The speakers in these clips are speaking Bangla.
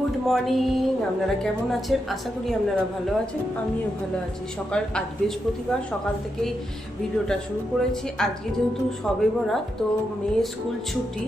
গুড মর্নিং, আপনারা কেমন আছেন? আশা করি আপনারা ভালো আছেন, আমিও ভালো আছি। সকাল, আজ বৃহস্পতিবার, সকাল থেকেই ভিডিওটা শুরু করেছি। আজকে যেহেতু সবে বরাত, তো মেয়ে স্কুল ছুটি।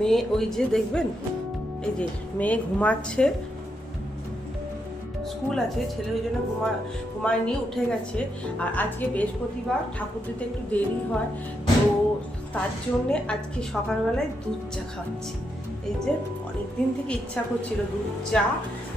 মেয়ে ওই যে দেখবেন, এই যে মেয়ে ঘুমাচ্ছে। স্কুল আছে, ছেলে ওই জন্য ঘুমা, ঘুমায়নি, উঠে গেছে। আর আজকে বৃহস্পতিবার, ঠাকুর দিতে একটু দেরি হয়, তো তার জন্যে আজকে সকালবেলায় দুধ চা খাচ্ছি। এই যে অনেক দিন থেকে ইচ্ছা করছিল দুধ, চা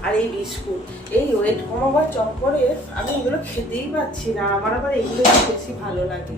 আর এই বিস্কুট। এই ওয়েট কমাবার চক্করে আমি এগুলো খেতেই পাচ্ছি না। আমার আবার এগুলো বেশি ভালো লাগে।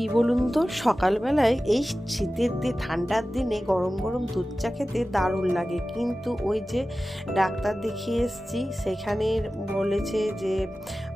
কি বলুন তো? সকালবেলায় এই শীতের দিয়ে ঠান্ডার দিনে গরম গরম দুধ চা খেতে দারুণ লাগে। কিন্তু ওই যে ডাক্তার দেখিয়ে এসেছি, সেখানে বলেছে যে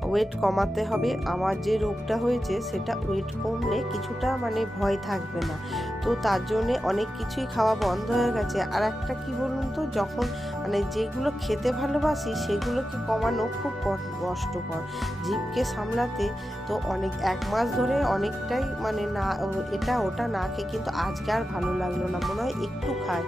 ওয়েট কমাতে হবে। আমার যে রোগটা হয়েছে, সেটা ওয়েট কমলে কিছুটা মানে ভয় থাকবে না। তো তার জন্যে অনেক কিছুই খাওয়া বন্ধ হয়ে গেছে। আর একটা কি বলুন তো, যখন মানে যেগুলো খেতে ভালোবাসি, সেগুলোকে কমানো খুব কষ্টকর। জীবকে সামলাতে তো অনেক, এক মাস ধরে অনেকটাই মানে না এটা ওটা না খেয়ে কিন্তু আজকে আর ভালো লাগল না। মনে হয় একটু খায়।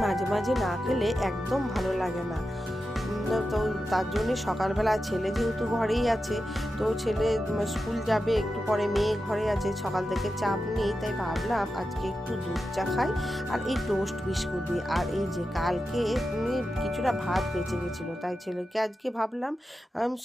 মাঝে মাঝে না খেলে একদম ভালো লাগে না। তো তার জন্যে সকালবেলা ছেলে যেহেতু ঘরেই আছে, তো ছেলে স্কুল যাবে, একটু পরে মেয়ে ঘরে আছে, সকাল থেকে চাপ নেই, তাই ভাবলাম আজকে একটু দুধ চা খাই আর এই টোস্ট বিস্কুট দিয়ে। আর এই যে কালকে কিছুটা ভাত বেঁচে গেছিল, তাই ছেলেকে আজকে ভাবলাম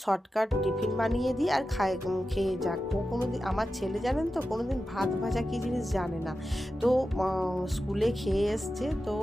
শর্টকাট টিফিন বানিয়ে দিই আর খায় খেয়ে যাক। ও কোনো দিন আমার ছেলে জানেন তো কোনো দিন ভাত ভাজা কী জিনিস জানে না। তো স্কুলে খেয়ে এসছে, তো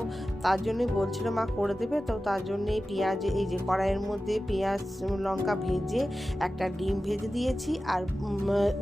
তার জন্যই বলছিল মা করে দেবে, তো তার জন্যে পেঁয়াজ, এই যে কড়াইয়ের মধ্যে পেঁয়াজ, লঙ্কা ভেজে একটা ডিম ভেজে দিয়েছি আর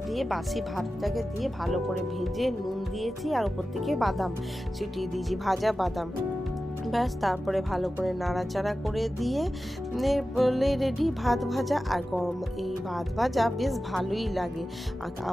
দিয়ে বাসি ভাতটাকে দিয়ে ভালো করে ভেজে নুন দিয়েছি আর ওপর থেকে বাদাম ছিটিয়ে দিয়েছি, ভাজা বাদাম। ব্যাস, তারপরে ভালো করে নাড়াচাড়া করে দিয়ে বলে রেডি ভাত ভাজা আর গরম, এই ভাত ভাজা বেশ ভালোই লাগে।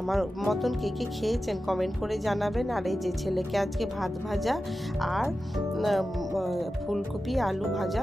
আমার মতন কে কে খেয়েছেন কমেন্ট করে জানাবেন। আর এই যে ছেলেকে আজকে ভাত ভাজা আর ফুলকপি, আলু ভাজা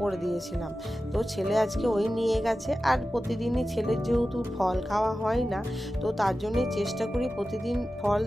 করে দিয়েছিলাম। তো ছেলে আজকে ওই নিয়ে গেছে। আর প্রতিদিনই ছেলের যেহেতু ফল খাওয়া হয় না, তো তার জন্যই চেষ্টা করি প্রতিদিন ফল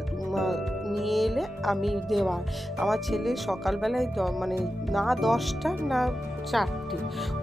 নিয়ে এলে আমি দেওয়ার। আমার ছেলে সকালবেলায় মানে না দশটা না চারটে।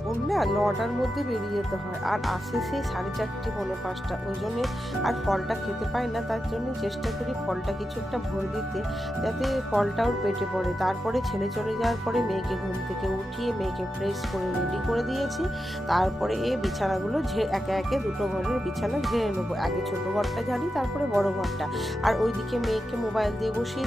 ওর না নটার মধ্যে বেরিয়ে যেতে হয়। আর আসে সেই সাড়ে চারটে, পৌনে পাঁচটা। ওই জন্যে আর ফলটা খেতে পায় না। তার জন্য চেষ্টা করি ফলটা কিছু একটা ভরে দিতে, যাতে ফলটা ওর পেটে পড়ে। তারপরে ছেলে চলে যাওয়ার পরে মেয়েকে ঘুম থেকে উঠিয়ে মেয়েকে ফ্রেশ করে রেডি করে দিয়েছি। তারপরে এ বিছানাগুলো ঝে, একে একে দুটো ঘরের বিছানা ঝেড়ে নেব। আগে ছোটো ঘরটা ঝাড়ি, তারপরে বড় ঘরটা। আর ওইদিকে মেয়েকে মোবাইল দিয়ে বসিয়ে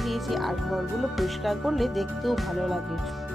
দিয়েছি। আর ঘরগুলো পরিষ্কার করলে দেখতেও ভালো লাগে।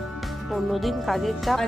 অন্যদিন কাজের চাপ।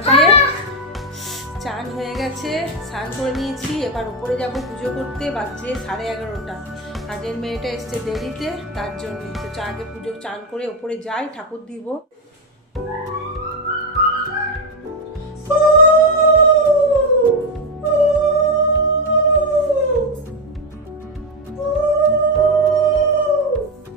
চান হয়ে গেছে, স্নান করে নিয়েছি, এবার উপরে যাব পুজো করতে, বাজছে সাড়ে এগারোটা। কাজের মেয়েটা এসছে দেরিতে, তার জন্য। তো চা আগে পুজো, চান করে ওপরে যাই, ঠাকুর দিব।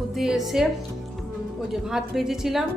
ঠাকুর দিয়ে এসে ওই যে ভাত ভেজেছিলাম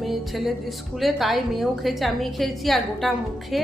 মেয়ে ছেলে স্কুলে, তাই মেয়েও খেয়েছে আমি খেয়েছি, আর গোটা মুখে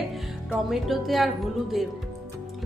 টমেটোতে আর হলুদে।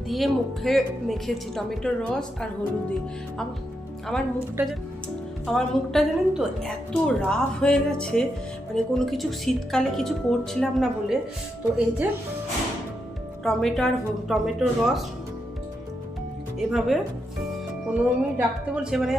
দিয়ে মুখে মেখেছি টমেটোর রস আর হলুদে। আমার মুখটা আমার মুখটা জানেন তো, এত রাফ হয়ে গেছে মানে কোনো কিছু শীতকালে কিছু করছিলাম না বলে। তো এই যে টমেটো আর টমেটোর রস, এভাবে পনেরো মিনিট রাখতে বলছে মানে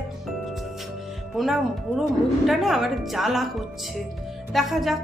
ওনার পুরো মুখটা না আমার জ্বালা করছে। দেখা যাক।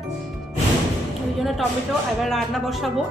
ওই জন্য টমেটো এবার রান্না বসাবো।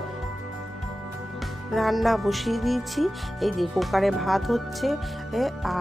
রান্না বসিয়ে দিয়েছি। এই যে কুকারে ভাত হচ্ছে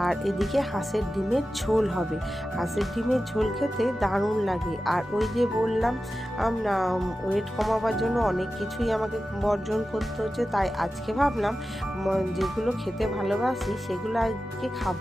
আর এদিকে হাঁসের ডিমের ঝোল হবে। হাঁসের ডিমের ঝোল খেতে দারুণ লাগে। আর ওই যে বললাম ওয়েট কমাবার জন্য অনেক কিছুই আমাকে বর্জন করতে হচ্ছে। তাই আজকে ভাবলাম যেগুলো খেতে ভালোবাসি সেগুলো আজকে খাব।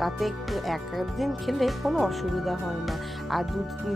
তাতে একটু এক একদিন খেলে কোনো অসুবিধা হয় না। আর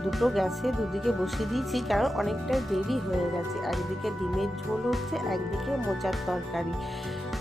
দুটো গ্যাসে দুদিকে বসিয়ে দিয়েছি, কারণ অনেকটাই দেরি হয়ে গেছে। একদিকে ডিমের ঝোল হচ্ছে, একদিকে মোচার তরকারি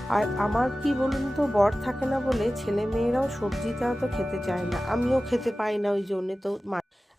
আর আমার কি বলুন তো, বর থাকে না বলে ছেলে মেয়েরাও সবজিটা তো খেতে চায় না। আমিও খেতে পাই না ওই জন্যে তো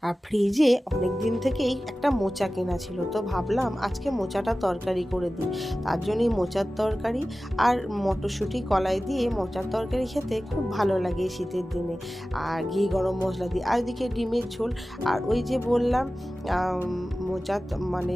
আর ফ্রিজে অনেক দিন থেকেই একটা মোচা কেনা ছিল। তো ভাবলাম আজকে মোচাটা তরকারি করে দিই। তার জন্যই মোচার তরকারি আর মটরশুঁটি কলাই দিয়ে মোচার তরকারি খেতে খুব ভালো লাগে শীতের দিনে। আর ঘি গরম মশলা দিয়ে। আর এদিকে ডিমের ঝোল। আর ওই যে বললাম মোচা মানে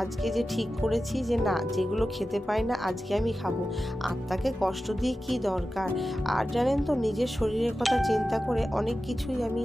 আজকে যে ঠিক করেছি যে না, যেগুলো খেতে পাই না আজকে আমি খাব। আত্মাকে কষ্ট দিয়ে কি দরকার? আর জানেন তো, নিজের শরীরের কথা চিন্তা করে অনেক কিছুই আমি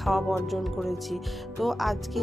খাওয়া বর্জন করেছি। তো আজকে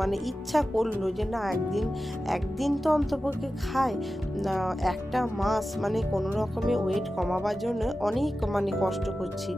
মানে ইচ্ছা করল যে না, একদিন একদিন তো অন্তপক্ষে খাই। একটা মাস মানে কোনো রকমে ওয়েট কমাবার জন্য অনেক মানে কষ্ট করছি।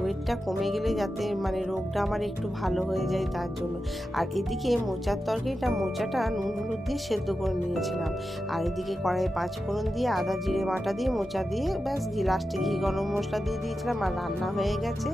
ওয়েটটা কমে গেলে যাতে মানে রোগটা আমার একটু ভালো হয়ে যায় তার জন্য। আর এদিকে মোচার তরকারিটা, মোচাটা নুন, হলুদ দিয়ে সেদ্ধ করে নিয়েছিলাম। আর এদিকে কড়াইয়ে পাঁচ ফোড়ন দিয়ে আদা, জিরে বাটা দিয়ে মোচা দিয়ে ব্যাস ঘি লাস্টে ঘি, গরম মশলা দিয়ে দিয়েছিলাম আর রান্না হয়ে গেছে।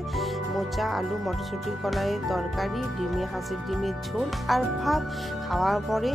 মোচা আলু মটরশুঁটি কলাইয়ের তরকারি, ডিমে হাঁসের ডিমের ঝোল আর ভাত। খাওয়ার পরে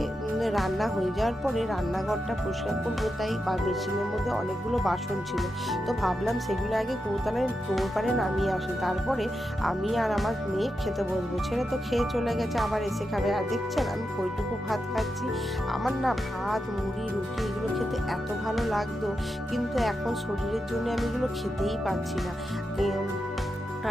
রান্না হয়ে যাওয়ার পরে রান্নাঘরটা পরিষ্কার করব, তাই বা মেশিনের মধ্যে অনেকগুলো বাসন ছিল। তো ভাবলাম সেগুলো আগে কৌতলায় ডোর পারে নামিয়ে আসি। তারপরে আমি আর আমার মেয়ে খেতে বসবো। ছেলে তো খেয়ে চলে গেছে, আবার এসে খাবে। আর দেখছেন, আমি কইটুকু ভাত খাচ্ছি। আমার না ভাত, মুড়ি, রুটি এগুলো খেতে এত ভালো লাগতো, কিন্তু এখন শরীরের জন্য আমি এগুলো খেতেই পাচ্ছি না।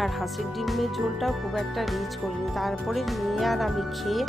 আর হাঁসের ডিমের ঝোলটাও খুব একটা রিচ করিনি তারপরে মেয়ে আর আমি খেয়ে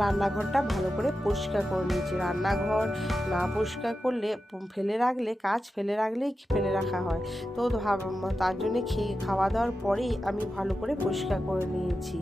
রান্নাঘরটা ভালো করে পরিষ্কার করে নিয়েছি। রান্নাঘর না পরিষ্কার করলে ফেলে রাখলে, কাজ ফেলে রাখলেই ফেলে রাখা হয়। তো তার জন্যে খেয়ে, খাওয়া দাওয়ার পরেই আমি ভালো করে পরিষ্কার করে নিয়েছি।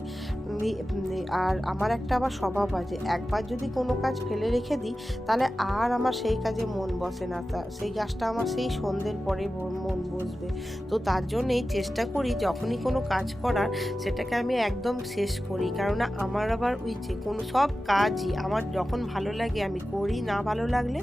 আর আমার একটা আবার স্বভাব আছে একবার যদি কোনো কাজ ফেলে রেখে দিই, তাহলে আর আমার সেই কাজে মন বসে না। সেই কাজটা আমার সেই সন্ধ্যের পরে মন বসবে। তো তার জন্যেই চেষ্টা করি যখনই কোনো কাজ করার, সেটাকে আমি একদম শেষ করি। কেননা আমার আবার ওই যে কোনো সব কাজই আমার যখন ভালো লাগে, আমি করি, না ভালো লাগলে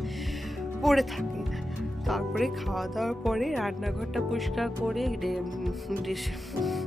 পড়ে থাকি। তারপরে খাওয়া দাওয়ার পরে রান্নাঘরটা পরিষ্কার করে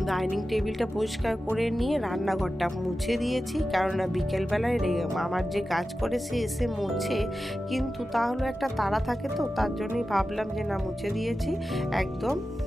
ডাইনিং টেবিলটা পরিষ্কার করে নিয়ে রান্নাঘরটা মুছে দিয়েছি। কেননা বিকেলবেলায় রে- আমার যে কাজ করে সে এসে মুছে, কিন্তু তাহলে একটা তাড়া থাকে তো, তার জন্যই ভাবলাম যে না, মুছে দিয়েছি। একদম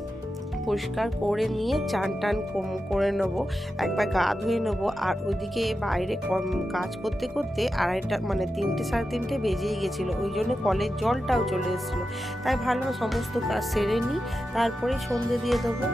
পরিষ্কার করে নিয়ে চান টান কম- করে নেব, একবার গা ধুয়ে নেব, আর ওইদিকে বাইরে কাজ করতে করতে আড়াইটা মানে তিনটে সাড়ে তিনটে বেজেই গেছিল, ওই জন্য কলের জলটাও চলে এসেছিল। তাই ভালো সমস্ত কাজ সেরে নিই তারপরে সন্ধে দিয়ে দেবো।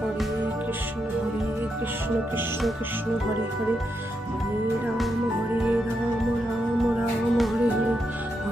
হরে কৃষ্ণ হরে কৃষ্ণ কৃষ্ণ কৃষ্ণ, হরে হরে হরে রাম হরে রাম।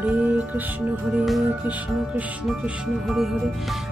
হরে কৃষ্ণ হরে কৃষ্ণ কৃষ্ণ কৃষ্ণ, হরে হরে।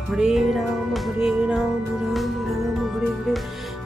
হরে রাম হরে রাম রাম রাম, হরে হরে।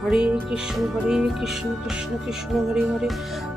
হরে কৃষ্ণ হরে কৃষ্ণ কৃষ্ণ কৃষ্ণ, হরে হরে।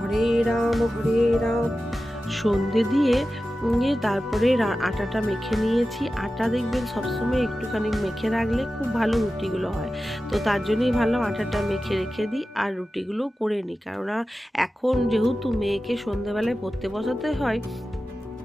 হরে রাম হরে রাম। সন্ধে দিয়ে নিয়ে তারপরে আটাটা মেখে নিয়েছি। আটা দেখবেন সবসময় একটুখানি মেখে রাখলে খুব ভালো রুটিগুলো হয়। তো তার জন্যই ভালো আটাটা মেখে রেখে দিই আর রুটিগুলো করে নিই। কেননা এখন যেহেতু মেয়েকে সন্ধেবেলায় পড়তে বসাতে হয়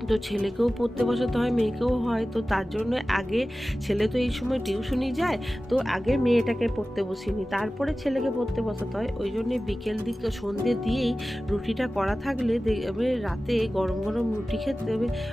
তো ছেলেকেও পড়তে বসাতে হয় মেয়েকেও হয় তো তার জন্য আগে ছেলে তো এই সময় টিউশনি যায় তো আগে মেয়েটাকে পড়তে বসিনি তারপরে ছেলেকে পড়তে বসাতে হয় ওই জন্যে বিকেল দিক সন্ধে দিয়েই রুটিটা করা থাকলে দেখবে রাতে গরম গরম রুটি খেতে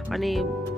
মানে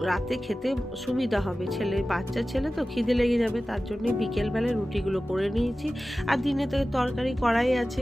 রাতে খেতে সুবিধা হবে। ছেলে বাচ্চা ছেলে তো খিদে লেগে যাবে তার জন্য বিকেলবেলায় রুটিগুলো করে নিয়েছি। আর দিনে তো তরকারি করাই আছে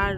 আর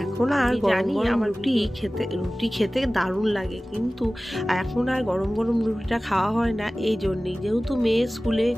এখন আর জানি আমার রুটি খেতে রুটি খেতে দারুণ লাগে কিন্তু এখন আর গরম গরম রুটিটা খাওয়া হয় না এই জন্যেই। যেহেতু মেয়ে স্কুলে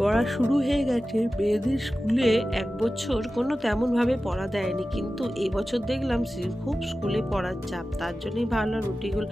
পড়া শুরু হয়ে গেছে, মেয়েদের স্কুলে এক বছর কোনো তেমনভাবে পড়া দেয়নি। কিন্তু এবছর দেখলাম খুব স্কুলে পড়ার চাপ, তার জন্যই ভাবলাম রুটিগুলো,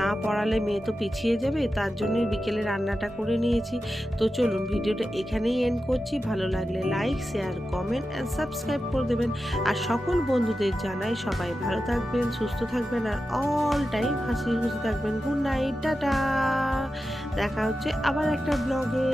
না পড়ালে মেয়ে তো পিছিয়ে যাবে, তার জন্যই বিকেলে রান্নাটা করে নিয়েছি। তো চলুন ভিডিওটা এখানেই এন্ড করছি, ভালো লাগলে like share comment and subscribe করে দেবেন। আর সকল বন্ধুদের জানাই সবাই ভালো থাকবেন, সুস্থ থাকবেন আর অল টাইম হাসি খুশি থাকবেন। গুড নাইট টাটা। দেখা হচ্ছে আবার একটা ব্লগে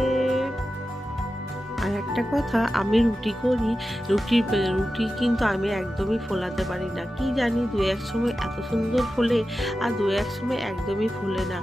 একটা কথা, আমি রুটি করি, রুটি রুটি কিন্তু আমি একদমই ফোলাতে পারি না। কি জানি দু এক সময় এত সুন্দর ফোলে আর দু এক সময় একদমই ফোলে না।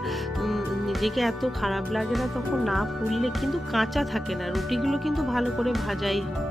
নিজেকে এত খারাপ লাগে না তখন না ফুললে কিন্তু কাঁচা থাকে না। রুটিগুলো কিন্তু ভালো করে ভাজাই হয়।